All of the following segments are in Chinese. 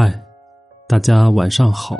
嗨，大家晚上好。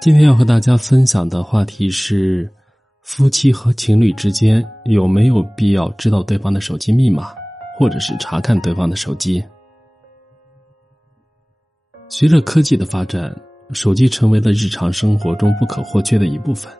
今天要和大家分享的话题是：夫妻和情侣之间有没有必要知道对方的手机密码，或者是查看对方的手机？随着科技的发展，手机成为了日常生活中不可或缺的一部分。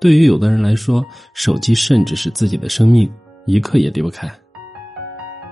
对于有的人来说，手机甚至是自己的生命，一刻也离不开。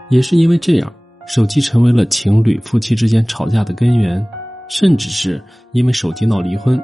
也是因为这样。手机成为了情侣、夫妻之间吵架的根源，甚至是因为手机闹离婚。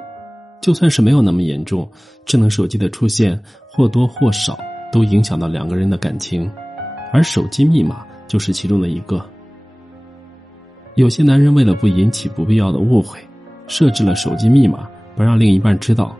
就算是没有那么严重，智能手机的出现或多或少都影响到两个人的感情，而手机密码就是其中的一个。有些男人为了不引起不必要的误会，设置了手机密码不让另一半知道，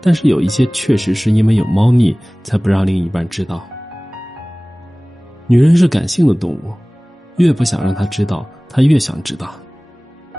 但是有一些确实是因为有猫腻才不让另一半知道。女人是感性的动物。越不想让他知道，他越想知道。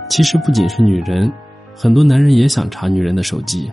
其实不仅是女人，很多男人也想查女人的手机，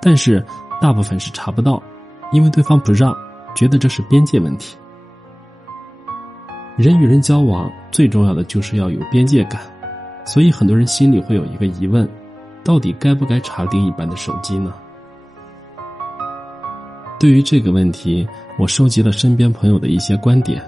但是大部分是查不到，因为对方不让，觉得这是边界问题。人与人交往最重要的就是要有边界感，所以很多人心里会有一个疑问：到底该不该查另一半的手机呢？对于这个问题，我收集了身边朋友的一些观点。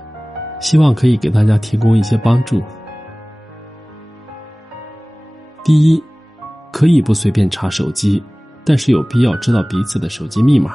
希望可以给大家提供一些帮助。第一，可以不随便查手机，但是有必要知道彼此的手机密码。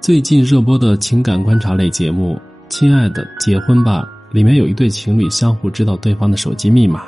最近热播的情感观察类节目《亲爱的结婚吧》里面有一对情侣相互知道对方的手机密码，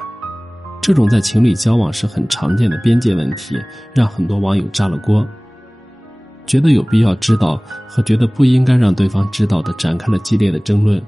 这种在情侣交往时很常见的边界问题，让很多网友炸了锅。觉得有必要知道和觉得不应该让对方知道的展开了激烈的争论，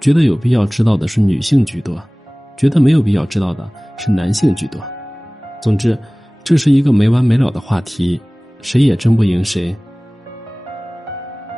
觉得有必要知道的是女性居多，觉得没有必要知道的是男性居多。总之，这是一个没完没了的话题，谁也争不赢谁。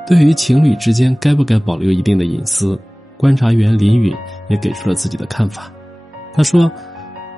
对于情侣之间该不该保留一定的隐私，观察员林允也给出了自己的看法。他说：“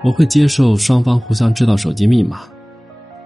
我会接受双方互相知道手机密码。”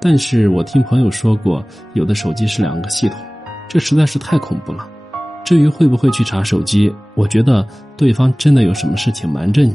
但是我听朋友说过，有的手机是两个系统，这实在是太恐怖了。至于会不会去查手机，我觉得对方真的有什么事情瞒着你，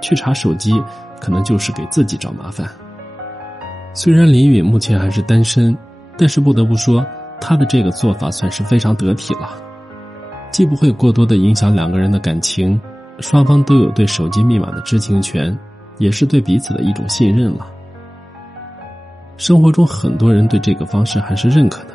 去查手机可能就是给自己找麻烦。虽然林允目前还是单身，但是不得不说，他的这个做法算是非常得体了，既不会过多的影响两个人的感情，双方都有对手机密码的知情权，也是对彼此的一种信任了。生活中很多人对这个方式还是认可的，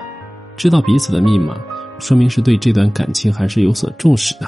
知道彼此的密码，说明是对这段感情还是有所重视的。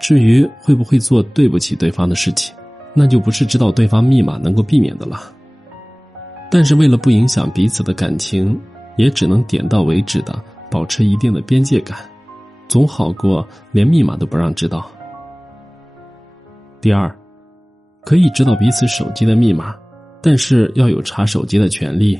至于会不会做对不起对方的事情，那就不是知道对方密码能够避免的了。但是为了不影响彼此的感情，也只能点到为止的保持一定的边界感，总好过连密码都不让知道。第二，可以知道彼此手机的密码。但是要有查手机的权利。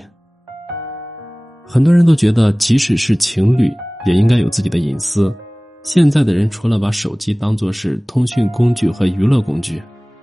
很多人都觉得，即使是情侣，也应该有自己的隐私。现在的人除了把手机当作是通讯工具和娱乐工具，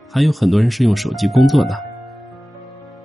还有很多人是用手机工作的。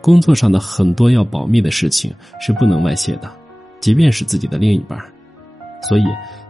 工作上的很多要保密的事情是不能外泄的，即便是自己的另一半。所以，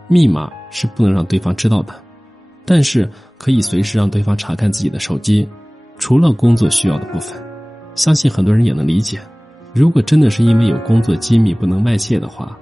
密码是不能让对方知道的，但是可以随时让对方查看自己的手机，除了工作需要的部分。相信很多人也能理解，如果真的是因为有工作机密不能外泄的话，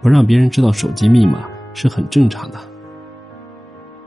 不让别人知道手机密码是很正常的。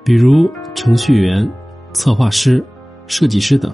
比如程序员、策划师、设计师等，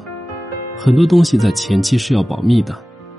很多东西在前期是要保密的，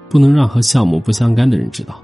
不能让和项目不相干的人知道。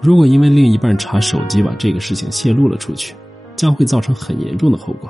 如果因为另一半查手机把这个事情泄露了出去，将会造成很严重的后果。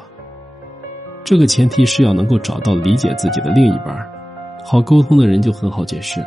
这个前提是要能够找到理解自己的另一半。好沟通的人就很好解释，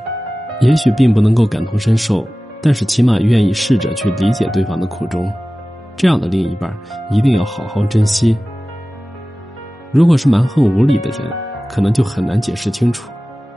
也许并不能够感同身受，但是起码愿意试着去理解对方的苦衷。这样的另一半一定要好好珍惜。如果是蛮横无理的人，可能就很难解释清楚，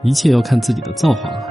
一切要看自己的造化了。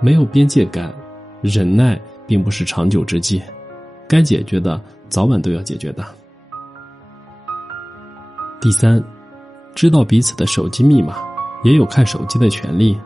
没有边界感，忍耐并不是长久之计，该解决的早晚都要解决的。第三，知道彼此的手机密码。也有看手机的权利。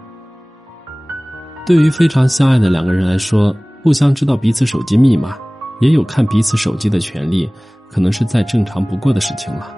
对于非常相爱的两个人来说，互相知道彼此手机密码，也有看彼此手机的权利，可能是再正常不过的事情了。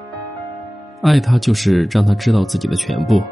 爱他就是让他知道自己的全部，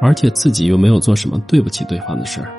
而且自己又没有做什么对不起对方的事儿，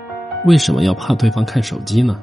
为什么要怕对方看手机呢？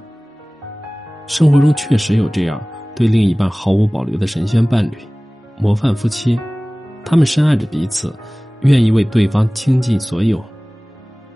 生活中确实有这样对另一半毫无保留的神仙伴侣、模范夫妻，他们深爱着彼此，愿意为对方倾尽所有，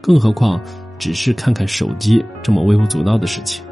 更何况只是看看手机这么微不足道的事情。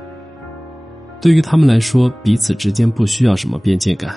对于他们来说，彼此之间不需要什么边界感，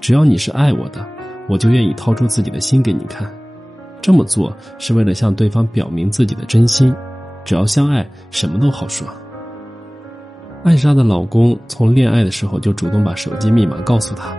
只要你是爱我的，我就愿意掏出自己的心给你看。这么做是为了向对方表明自己的真心，只要相爱，什么都好说。艾莎的老公从恋爱的时候就主动把手机密码告诉她，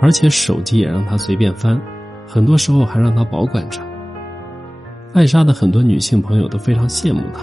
而且手机也让她随便翻，很多时候还让她保管着。艾莎的很多女性朋友都非常羡慕她，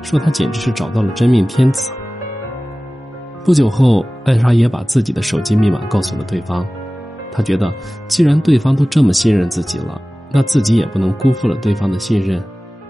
说她简直是找到了真命天子。不久后，艾莎也把自己的手机密码告诉了对方，她觉得既然对方都这么信任自己了，那自己也不能辜负了对方的信任，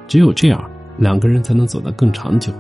只有这样，两个人才能走得更长久。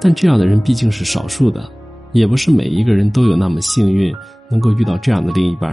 但这样的人毕竟是少数的，也不是每一个人都有那么幸运能够遇到这样的另一半。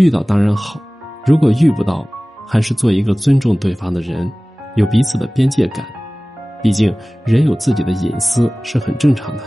遇到当然好，如果遇不到，还是做一个尊重对方的人，有彼此的边界感。毕竟人有自己的隐私是很正常的。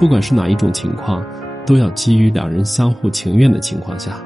不管是哪一种情况，都要基于两人相互情愿的情况下。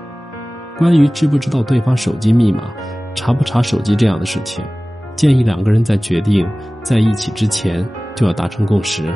关于知不知道对方手机密码、查不查手机这样的事情。建议两个人在决定在一起之前就要达成共识。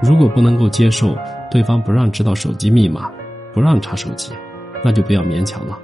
如果不能够接受对方不让知道手机密码、不让查手机，那就不要勉强了，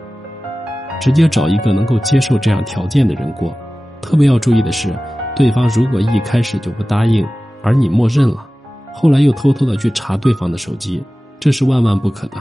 直接找一个能够接受这样条件的人过。特别要注意的是，对方如果一开始就不答应，而你默认了，后来又偷偷的去查对方的手机，这是万万不可的。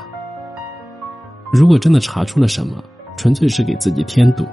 如果真的查出了什么，纯粹是给自己添堵。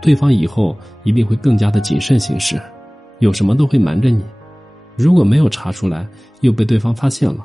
对方以后一定会更加的谨慎行事，有什么都会瞒着你。如果没有查出来，又被对方发现了，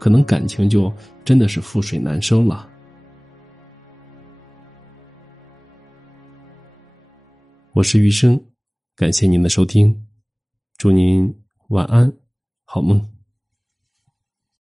可能感情就真的是覆水难收了。我是余生，感谢您的收听，祝您晚安，好梦。